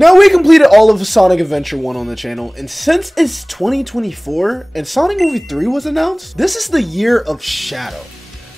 Now we completed all of Sonic Adventure 1 on the channel, and since it's 2024 and Sonic Movie 3 was announced, this is the year of Shadow.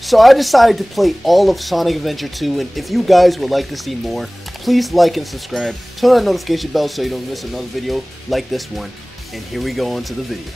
So I decided to play all of Sonic Adventure 2, and if you guys would like to see more, please like and subscribe, turn on the notification bell so you don't miss another video like this one, and here we go on to the video.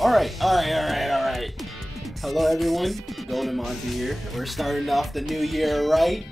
Alright, alright, alright, alright. Hello everyone, Golden Monti here. We're starting off the new year right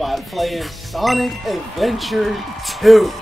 by playing Sonic Adventure 2.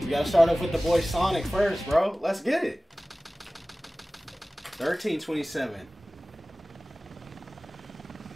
We gotta start off with the boy Sonic first, bro. Let's get it. 1327.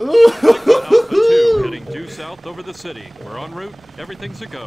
Alpha 2 heading due south over the city. We're en route. Everything's a go.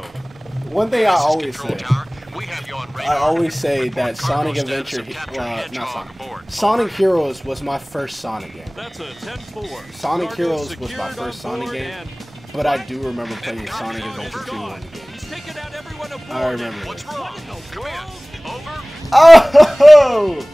One thing I always say, Tower. We have you on radar. I always say that Sonic Adventure, uh, not Sonic. Sonic Heroes was my first Sonic game. That's a 10-4. Sonic Heroes was my first Sonic game, and- But I do remember playing Sonic Adventure 2 on the game. He's taking out everyone aboard. I remember What's this. wrong? Come in. Over. Oh!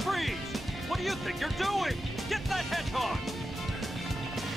Freeze! What do you think you're doing? Get that hedgehog!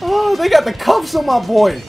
Oh, they got the cuffs on my boy.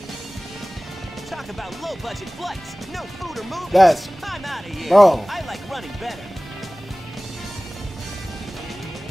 Talk about low budget flights, no food or movies. That's- I'm out of here. Bro. I like running better.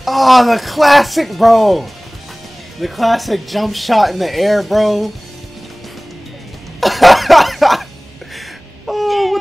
Oh, the classic, bro. The classic jump shot in the air, bro.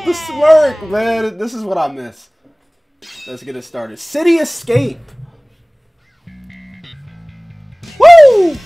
The smirk, man. This is what I miss. Let's get it started. City Escape. Woo!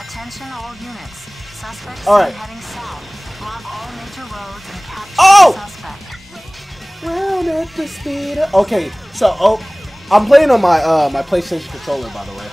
Attention all units. Suspects All right. heading south. Block all major roads and capture Oh! the suspect. Round at the speed of... Okay, so oh, I'm playing on my uh my PlayStation controller, by the way,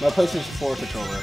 my PlayStation 4 controller.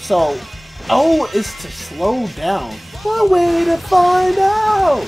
So, oh, is to slow down. One way to find out.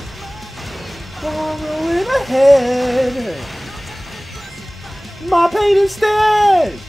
Borrowing ahead. My pain instead.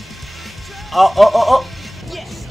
Oh, uh, oh, uh, oh, uh, oh. Yes.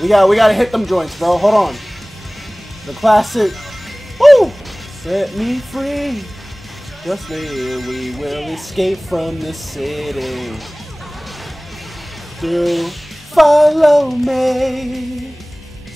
We got we gotta hit them joints, bro. Hold on. The classic. Woo! Set me free. Just me, we will escape from the city. Through follow me.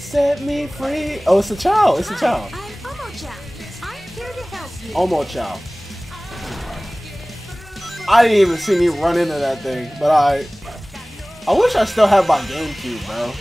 Set me free. Oh, it's a child. It's a child. I'm Omochao. I'm here to help you. I didn't even see me run into that thing, but I. I wish I still had my GameCube, bro.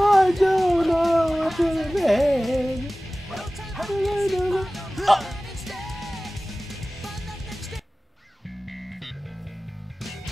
I don't know what to do. Uh,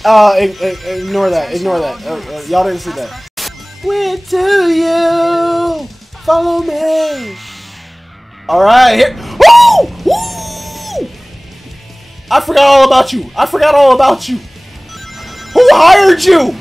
uh, ig- ig- ignore that. Ignore that. Uh, uh, y'all didn't see that. Where to you? Follow me. All right, here. Woo! Woo! I forgot all about you. I forgot all about you. Who hired you?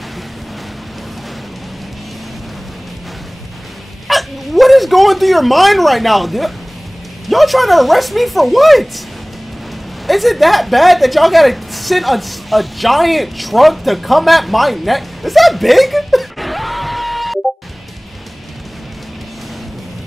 What is going through your mind right now? Y'all trying to arrest me for what? Is it that bad that y'all gotta send a, a giant truck to come at my neck? Is that big?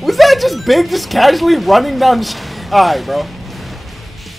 Was that just big, just casually running down the street? Alright, bro.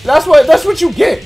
That's what that's what you get.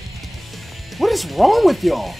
What is wrong with y'all?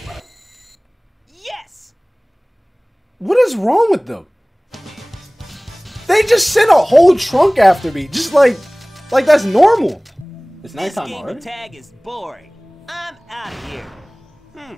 Yes. What is wrong with them? They just sent a whole trunk after me, just like like that's normal. It's This nighttime game already. of tag is boring. I'm out of here. Hmm.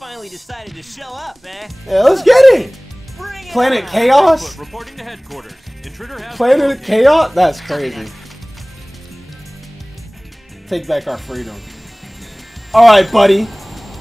Finally decided to show up, eh? Yeah, let's get it. Bring it Planet on. Chaos. Reporting to headquarters. Intruder has... Planet Chaos. That's crazy. Take back our freedom. All right, buddy.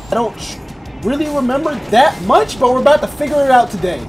I don't really remember that much, but we're about to figure it out today.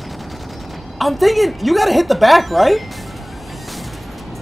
I'm thinking you gotta hit the back, right?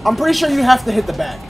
I'm pretty sure you have to hit the back.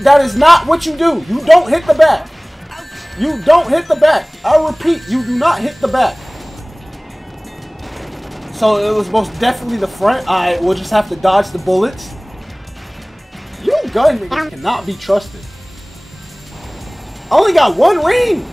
That is not what you do. You don't hit the back. You don't hit the back. I repeat, you do not hit the back. So it was most definitely the front. Alright, we'll just have to dodge the bullets. You gun niggas cannot be trusted. I only got one ring.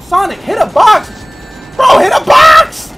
Sonic, hit a box. Bro, hit a box.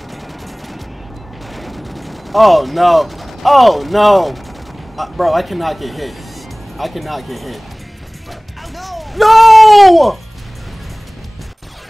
Oh no. Oh no. Uh, bro, I cannot get hit. I cannot get hit. Oh, no.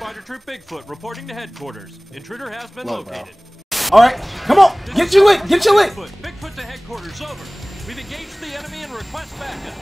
No! Spider Troop Bigfoot reporting to headquarters. Intruder has been Look, bro. located. All right, come on, get your lit, get your lit. Bigfoot, Bigfoot to headquarters, over. We've engaged the enemy and request backup.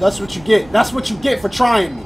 That's what you get. That's what you get for trying me.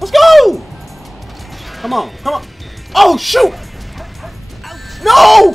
Let's go. Come on, come on. Oh shoot! No!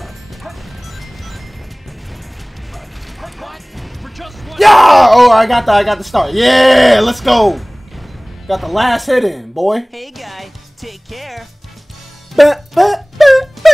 What? For just one. Yeah! Oh, I got the, I got the start. Yeah, let's go. Got the last hit in, boy. Hey guys, take care. Ba, ba, ba, ba.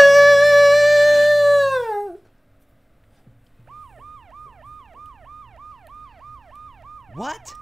What?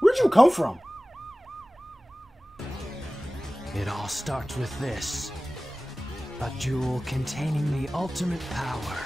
Where'd you come from? It all starts with this. A jewel containing the ultimate power.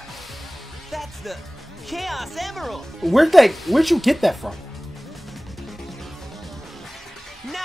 That's the Chaos Emerald. Where'd that? Where'd you get that from?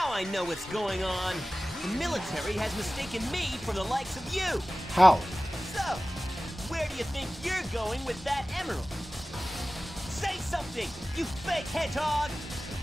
Now I know what's going on. The military has mistaken me for the likes of you. How? So, where do you think you're going with that emerald? Say something, you fake hedgehog!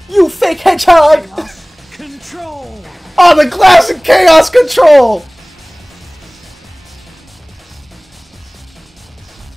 You fake hedgehog! Chaos Control! Oh, the classic chaos control!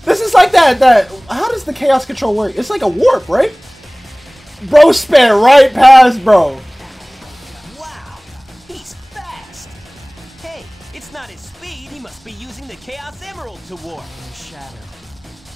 This is like that, that, how does the chaos control work? It's like a warp, right? Bro sped right past bro. Chaos Emerald to warp. Shadow.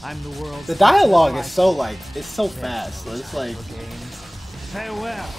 I'm the world's The dialogue is so like, it's so fast. So it's like, Farewell.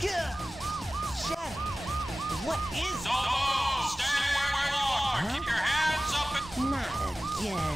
Gah! Shadow, what is Oh, stay where you are. Keep your hands up and Not again.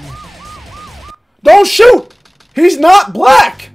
don't shoot! He's not black!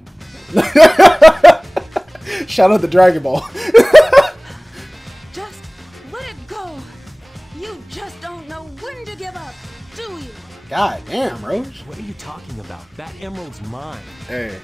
Shout out to Dragon Ball. Just let it go. You just don't know when to give up, do you? God damn, Roach. What are you talking about? That emerald's mine. Hey,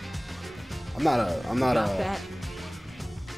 I'm not a, I'm not Got a, that?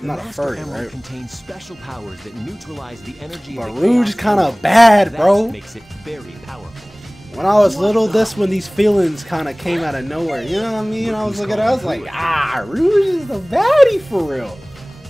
I'm not a Master furry, Emerald right? contains special powers that neutralize the energy But of the Rouge Chaos kind of Emerald. bad, That bro. makes it very powerful. When I was little, this when these feelings kind of came out of nowhere. You know what I mean? I was looking at it, I was like, ah, Rouge is the baddie for real.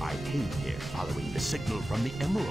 I came here following the signal from the Emerald.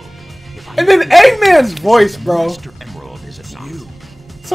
If I And then Eggman's voice, bro. Master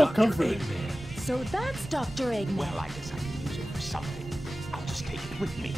So comforting. Eggman. So that's Dr. Eggman. Well, I guess I can use it for something. I'll just take it with me.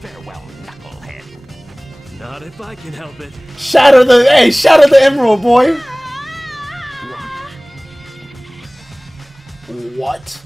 Farewell, Knucklehead. Not if I can help it. Shatter the, hey, shatter the emerald, boy. What?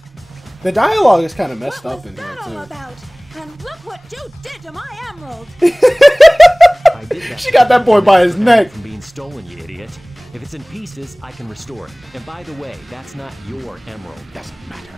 The dialogue is kind of messed what up in here that all too. about? And look what you did to my emerald. I did that She got that boy by his neck. from being stolen, you idiot. If it's in pieces, I can restore it. And by the way, that's not your emerald. Doesn't matter.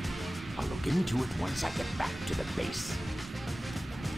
I'll look into it once I get back to the base.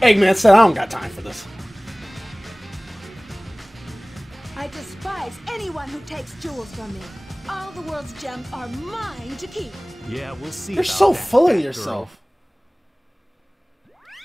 Eggman said, I don't got time for this. I despise anyone who takes jewels from me. All the world's gems are mine to keep. Yeah, we'll see. You're about so that, full of Batgirl. yourself.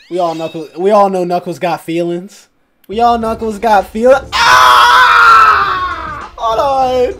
We all Knuckles. We all know Knuckles got feelings. We all Knuckles got feelings. Ah! On.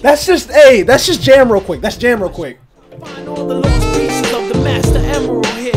That's just hey. That's just jam real quick. That's jam real quick. Find all the lost pieces of the Master Emerald here.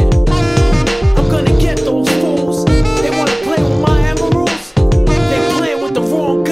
I'm gonna get those fools. They wanna play with my emeralds. They playing with the wrong.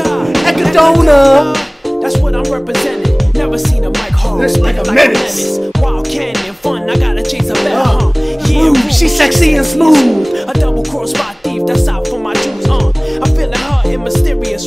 That's what I'm representing. Never seen a mic horror. This like a menace. Wild canyon fun. I gotta chase a better, uh, huh? Yeah, Ooh, she's sexy and smooth. A double cross by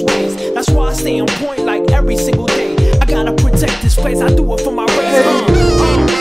mysterious ways. That's why I stay on point like every single day. I gotta protect this place. I do it for my race, uh. uh.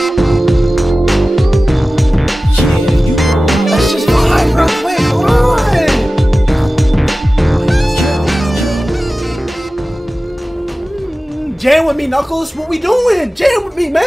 Jam with me, Knuckles. What we doing? Jam with me, man.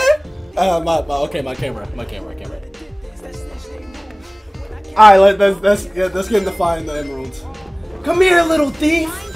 Uh, my, my okay, my camera, my camera, camera. All right, let, let's let's yeah, let's get into find the emeralds. Come here, little thief.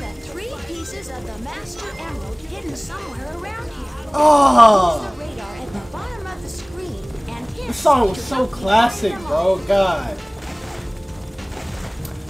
Of the Master Emerald hidden somewhere around here. Oh, The radar at the bottom of the screen and this song was so classic, bro. God.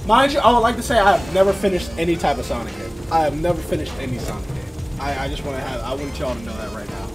Mind you, I would like to say I have never finished any type of Sonic game. I have never finished any Sonic game. I, I just want to have, I want y'all to know that right now.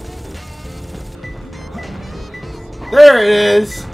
There it is.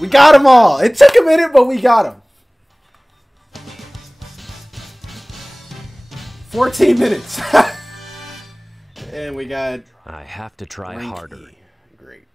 We got them all. It took a minute, but we got them. 14 minutes. and we got I have to try Ranky. harder. Great.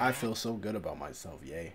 I feel so good about myself. Yay.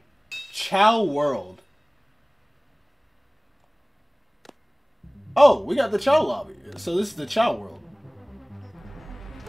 Chao World. Oh, we got the Chao lobby. So this is the Chao World.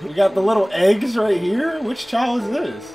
We got the little eggs right here. Which Chao is this?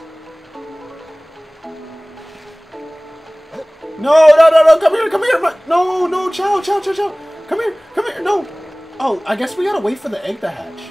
No, no, no, no, come here, come here. No, no, Chao, Chao, Chao, Chao. Come here, come here, no. Oh, I guess we gotta wait for the egg to hatch.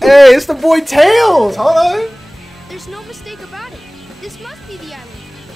Hey, it's the boy Tails. Hold on. There's no mistake about it. This must be the island.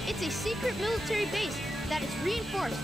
It's a secret military base that is reinforced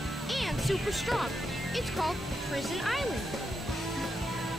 and super strong. It's called Prison Island.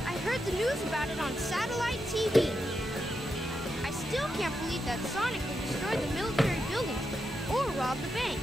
I heard the news about it on satellite TV. I still can't believe that Sonic will destroy the military buildings or rob the bank.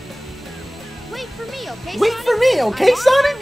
Wait for me, okay, Wait Sonic? for me, okay, I'm Sonic?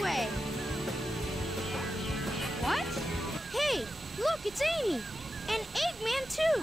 It's Amy. And Eggman, too.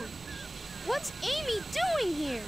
What's Amy doing here?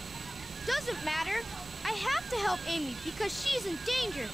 Doesn't matter. I have to help Amy because she's in danger.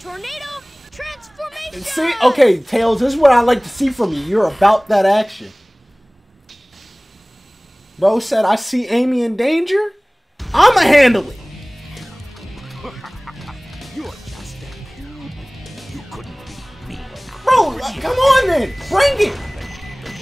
Tornado transformation! See, okay, Tails, this is what I like to see from you. You're about that action. Bro said, I see Amy in danger. I'ma handle it. You're just a cube. You couldn't beat me. Bro, like, come on then. Bring it.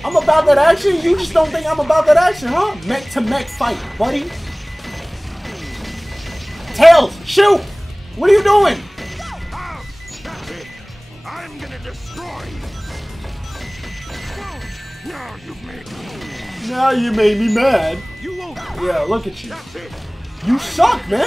I'm about that action. You just don't think I'm about that action, huh? Mech to mech fight, buddy. Tails, shoot. What are you doing? Stop it! I'm gonna destroy you. Now you've made me. Now you made me mad. You won't. Yeah, look at you. You suck, man.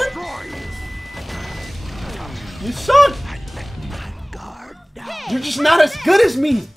You. Suck. I let my guard down. You're just not as good as me.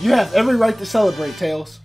You have every right to celebrate, Tails.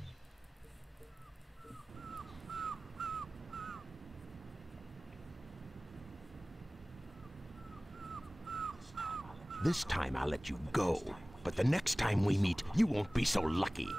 This time I'll let you go. But the next time we meet, you won't be so lucky.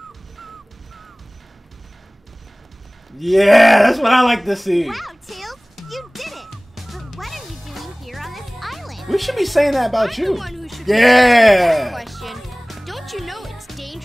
Yeah, that's what I like to see. Wow, Tails, you did it! But what are you doing here on this island? We should be saying that about I'm you. the one who should Yeah. question. Don't you know it's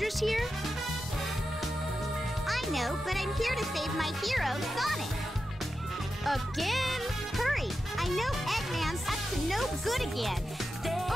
here? I know, but I'm here to save my hero, Sonic. Again? Hurry! I know Eggman's up to no good again.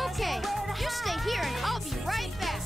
Okay, you stay here and I'll be right back.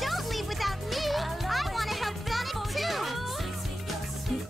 Don't leave without me! I want to help Sonic too!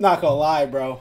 Not gonna lie, bro.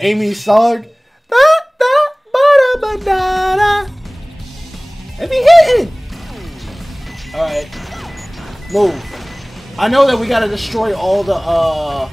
Amy's song. Da, da, ba, da, ba, da, da. It be hitting. All right, move. I know that we gotta destroy all the uh.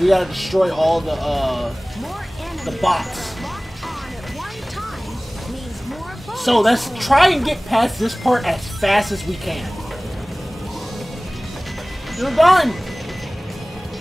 We gotta destroy all the uh More the bots. locked on at one time means more opponents. So let's try and get past this part as fast as we can. You're done.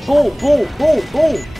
Boom, boom, boom, boom.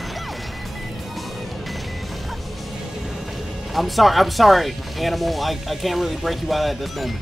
I'm sorry, I'm sorry, animal. I, I can't really break you out at this moment.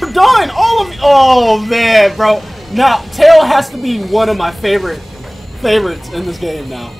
We're done! All of you! Oh, man, bro. Now, Tail has to be one of my favorite favorites in this game now.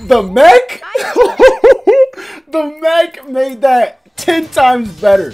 The mech? the mech made that 10 times better.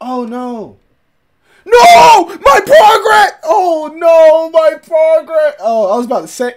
Oh no. No! My progress! Oh no, my progress! Oh, I was about to say.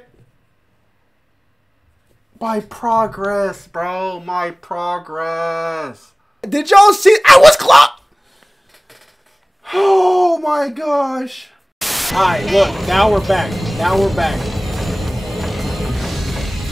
My progress, bro. My progress. Did y'all see? I was clocked! Oh my gosh. Alright, look. Now we're back. Now we're back.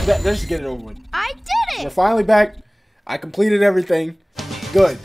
Let- Let's just get it over with. I did it. We're finally back. I completed everything. Good.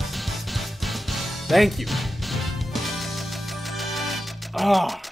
Thank you. Ah.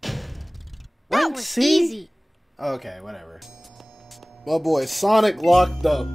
That Rank was C? easy. Okay, whatever. Well, boy, Sonic locked up.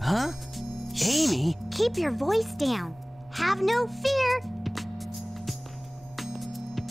Huh? Amy? Keep your voice down. Have no fear.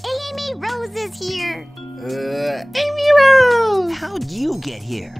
Amy Rose is here. Uh, Amy Rose! How'd you get here?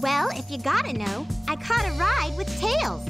Well, if you gotta know, I caught a ride with Tails.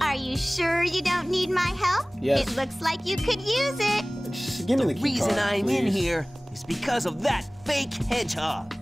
Are you sure you don't need my help? Yes. It looks like you could use it. Just give me the, key Reason card, I'm in here is because of that fake hedgehog.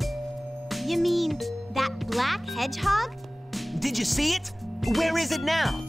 You mean that black hedgehog? Did you see it? Where is it now?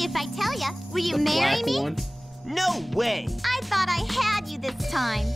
If I tell you, will you The marry black me? one. No way. I thought I had you this time.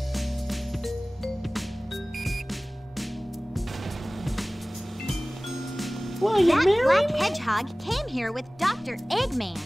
Well, you that black me? hedgehog came here with Dr. Eggman.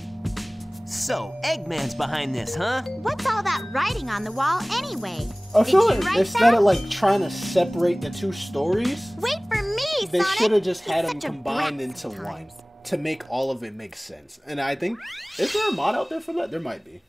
So, Eggman's behind this, huh? What's all that writing on the wall anyway? I Did feel you like write instead that? of like trying to separate the two stories, Wait for me, they should have just He's had them combined brat into one to make all of it make sense. And I think is there a mod out there for that? There might be.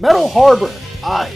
Metal Harbor. Aye.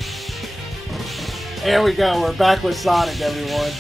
There we go. We're back with Sonic, everyone.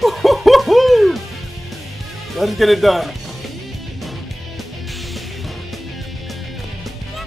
Let's get it done.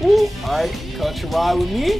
Ooh, alright, cut your ride with me.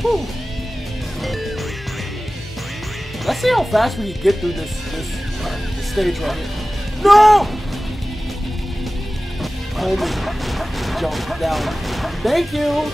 Whew. Let's see how fast we can get through this this, this stage right here. No! Homie, jump down. Thank you.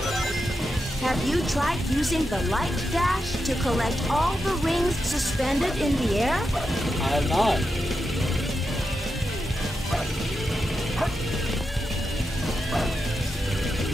Have you tried using the light dash to collect all the rings suspended in the air? I have not.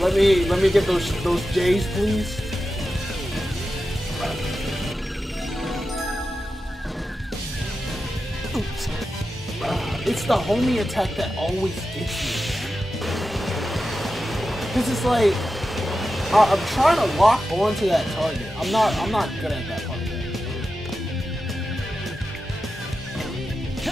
Let me let me get those those J's, please. Oops. It's the homing attack that always gets me. Cause it's like I- I'm trying to lock onto that target. I'm not I'm not good at that part.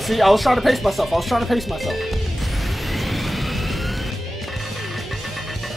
See, I was trying to pace myself. I was trying to pace myself.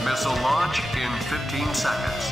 Missile launch in 15 seconds.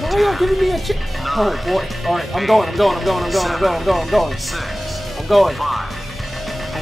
Why are y'all giving me a chip? Oh boy. Alright, I'm going, I'm going, I'm going, I'm going, I'm going, I'm going, I'm going. Six, I'm going. five,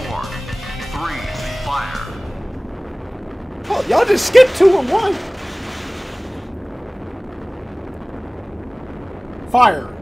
four, three, fire. Oh, y'all just skipped two and one. Fire.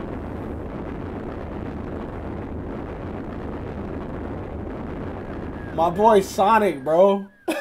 My boy Sonic, bro. uh,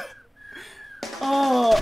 oh,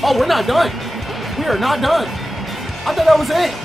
oh, we're not done. We are not done. I thought that was it.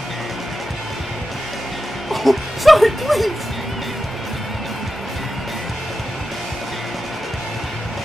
Oh, Sonic, please.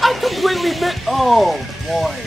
I completely missed. Oh boy.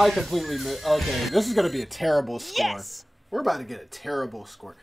I completely missed. Okay, this is gonna be a terrible score. Yes! We're about to get a terrible score.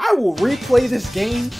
I will replay this game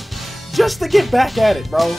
just to get back at it, bro.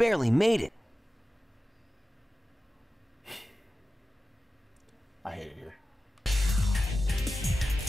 Barely made it. I hate it here.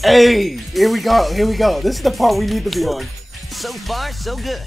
Hey, here we go. Here we go. This is the part we need to be on. So far, so good.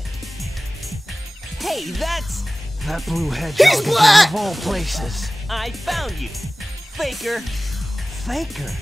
Hey, that's... That blue hedgehog He's black! of all places. I found you. Faker. Faker.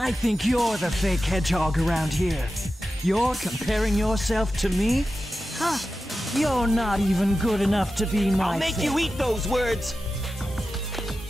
I think you're the fake hedgehog around here. You're comparing yourself to me? Huh. You're not even good enough to be my I'll make fake. you eat those words.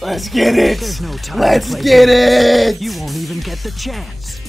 Let's get it. There's no time Let's to play get games. it. You won't even get the chance.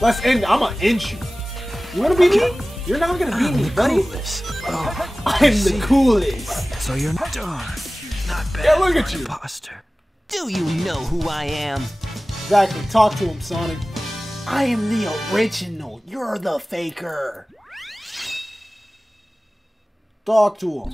Let's end. I'm gonna end you. You wanna beat me? You're not gonna beat me, buddy. Coolest. Oh, I'm the coolest. so you're not darn. Not bad. Yeah, look at you. Imposter. Do you know who I am? Exactly. Talk to him, Sonic. I am the original. You're the faker. Talk to him.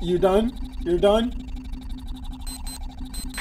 You done? You're done?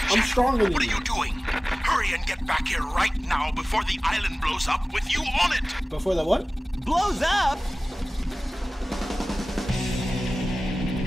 I'm stronger than What are you. you doing? Hurry and get back here right now before the island blows up with you on it! Before the what? Blows up?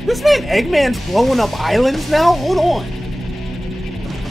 This man Eggman's blowing up islands now? Hold on.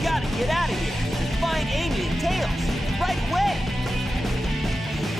Gotta get out of here. Find Amy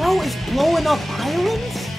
Is blowing up islands?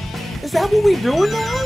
Is that what we're doing now?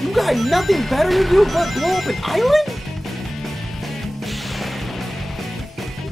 You got nothing better to do but blow up an island?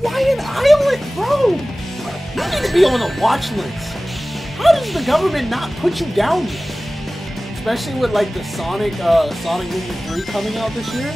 Why an island, bro? You need to be on a watch list. How does the government not put you down yet? especially with like the Sonic uh, Sonic movie three coming out this year.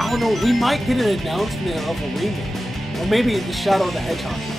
I don't know. We might get an announcement of a remake, or maybe the Shadow of the Hedgehog.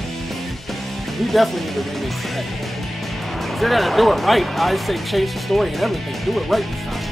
We definitely need to remake that. They're gonna do it right, I say change the story and everything. Do it right this time.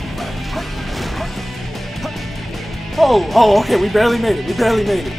Oh, oh, okay. We barely made it. We barely made it.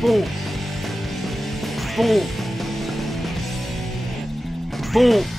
Boom. Boom. Boom.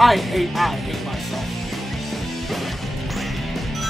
I hate, I hate myself.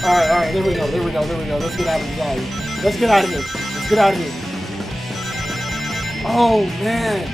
Alright, alright, there we go, there we go, there we go. Let's get out of this alley. Let's get out of here. Let's get out of here. Oh, man.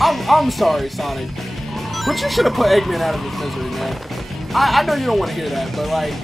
I'm, I'm sorry, Sonic. But you should have put Eggman out of his misery, man. I, I know you don't want to hear that, but like,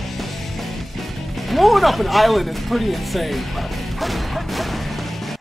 blowing up an island is pretty insane.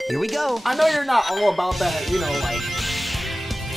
Here we go. I know you're not all about that, you know, like,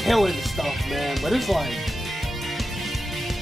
killing stuff, man, but it's like,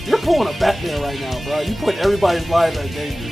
you're pulling a Batman right now, bro. You put everybody's lives at danger.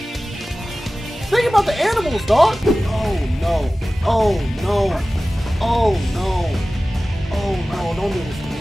Think about the animals, dog. Oh, no. Oh, no. Oh, no. Oh, no. Don't do this to me.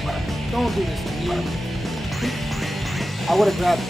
Don't do this to me. I would have grabbed it.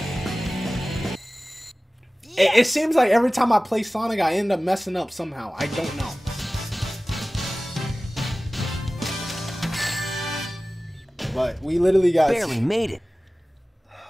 It, it seems like every time I play Sonic, I end up messing up somehow. I don't know. But we literally got Barely made it.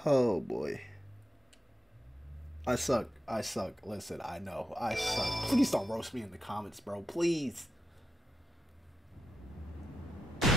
Oh boy. I suck. I suck. Listen, I know. I suck. Please don't roast me in the comments, bro. Please. Put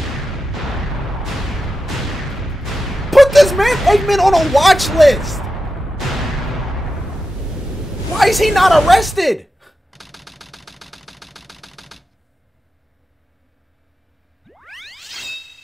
this man Eggman on a watch list. Why is he not arrested?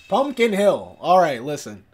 Pumpkin Hill. All right, listen.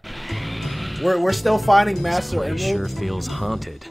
We're, we're still finding Master Place Emerald. sure feels haunted.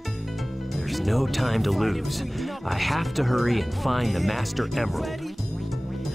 There's no time to lose. I have to hurry and find the Master Emerald.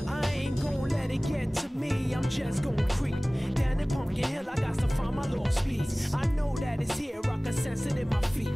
I ain't gonna let it get to me. I'm just gonna creep down in Pumpkin Hill. I got to find my lost piece. I know that it's here. I can sense it in my feet.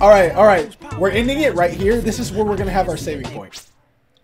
All right, all right. We're ending it right here. This is where we're gonna have our saving point.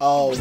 Oh,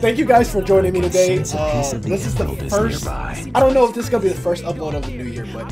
thank you guys for joining me today. Sense a piece Uh, this is the first. I don't know if this is gonna be the first upload of the new year, but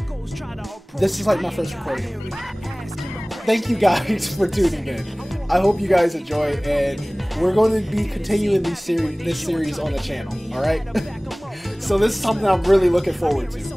this is like my first recording. of the year. Thank you guys for tuning in. I hope you guys enjoy, and we're going to be continuing this series, this series on the channel. All right. so this is something I'm really looking forward to.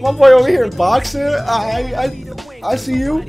My boy over here, boxer. I I I see you.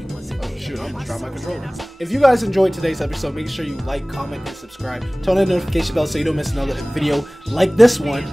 Shoot, I'm gonna my controller. If you guys enjoyed today's episode, make sure you like, comment, and subscribe. Turn on the notification bell so you don't miss another video like this one.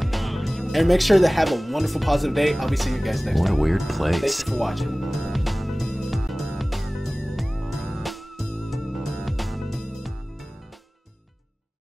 And make sure to have a wonderful, positive day. I'll be seeing you guys next time. What a weird place. you for watching.